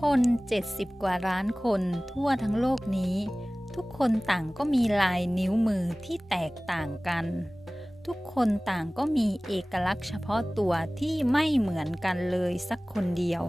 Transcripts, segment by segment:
คน 70 กว่าล้านคนทั่วทั้งโลกนี้ ทุกคนต่างก็มีลายนิ้วมือที่แตกต่างกัน ทุกคนต่างก็มีเอกลักษณ์เฉพาะตัวที่ไม่เหมือนกันเลยสักคนเดียว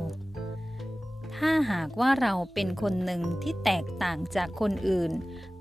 ถ้าหากว่าเราเป็นคนหนึ่งที่แตกต่างจากคนอื่น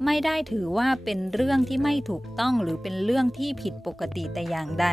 ไม่ได้ถือว่าเป็นเรื่องที่ไม่ถูกต้องหรือเป็นเรื่องที่ผิดปกติแต่อย่างใด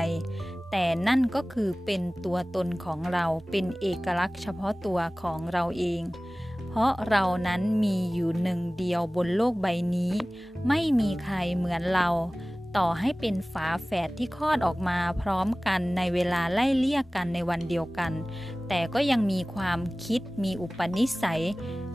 แต่นั่นก็คือเป็นตัวตนของเราเป็นเอกลักษณ์เฉพาะตัวของเราเอง เพราะเรานั้นมีอยู่หนึ่งเดียวบนโลกใบนี้ ไม่มีใครเหมือนเรา ต่อให้เป็นฝาแฝดที่คลอดออกมาพร้อมกันในเวลาไล่เลี่ยกกันในวันเดียวกัน แต่ก็ยังมีความคิดมีอุปนิสัย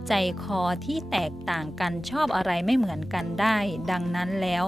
ใจคอที่แตกต่างกันชอบอะไรไม่เหมือนกันได้ ดังนั้นแล้ว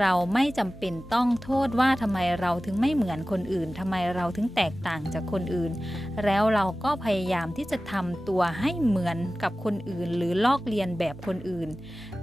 เราไม่จำเป็นต้องโทษว่าทำไมเราถึงไม่เหมือนคนอื่นทำไมเราถึงแตกต่างจากคนอื่น แล้วเราก็พยายามที่จะทำตัวให้เหมือนกับคนอื่น หรือลอกเลียนแบบคนอื่น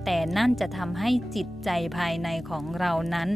แต่นั่นจะทำให้จิตใจภายในของเรานั้น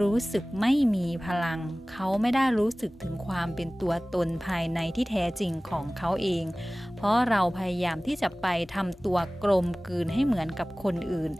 รู้สึกไม่มีพลัง เขาไม่ได้รู้สึกถึงความเป็นตัวตนภายในที่แท้จริงของเขาเอง เพราะเราพยายามที่จะไปทำตัวกลมกลืนให้เหมือนกับคนอื่น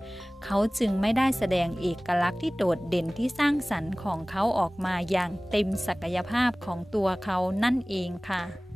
เขาจึงไม่ได้แสดงเอกลักษณ์ที่โดดเด่นที่สร้างสรรค์ของเขาออกมาอย่างเต็มศักยภาพของตัวเขานั่นเองค่ะ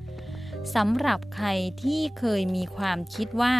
สำหรับใครที่เคยมีความคิดว่า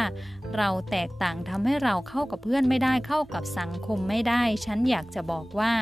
เราแตกต่างทำให้เราเข้ากับเพื่อนไม่ได้เข้ากับสังคมไม่ได้ ฉันอยากจะบอกว่า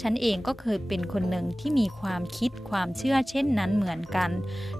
ฉันเองก็เคยเป็นคนหนึ่งที่มีความคิดความเชื่อเช่นนั้นเหมือนกัน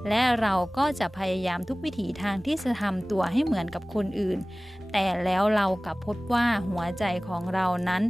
และเราก็จะพยายามทุกวิถีทางที่จะทำตัวให้เหมือนกับคนอื่น แต่แล้วเรากลับพบว่าหัวใจของเรานั้น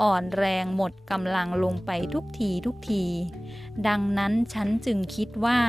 อ่อนแรงหมดกำลังลงไปทุกทีทุกที ดังนั้นฉันจึงคิดว่า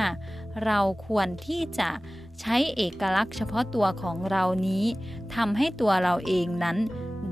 เราควรที่จะใช้เอกลักษณ์เฉพาะตัวของเรานี้ทำให้ตัวเราเองนั้น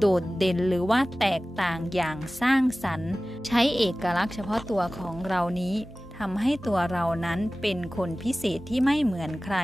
โดดเด่นหรือว่าแตกต่างอย่างสร้างสรรค์ ใช้เอกลักษณ์เฉพาะตัวของเรานี้ทำให้ตัวเรานั้นเป็นคนพิเศษที่ไม่เหมือนใคร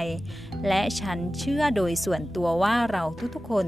และฉันเชื่อโดยส่วนตัวว่าเราทุกๆคน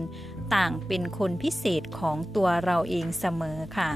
ต่างเป็นคนพิเศษของตัวเราเองเสมอค่ะ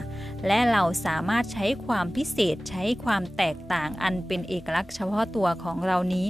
และเราสามารถใช้ความพิเศษใช้ความแตกต่างอันเป็นเอกลักษณ์เฉพาะตัวของเรานี้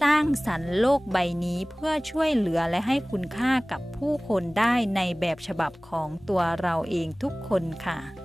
สร้างสรรค์โลกใบนี้เพื่อช่วยเหลือและให้คุณค่ากับผู้คนได้ในแบบฉบับของตัวเราเองทุกคนค่ะ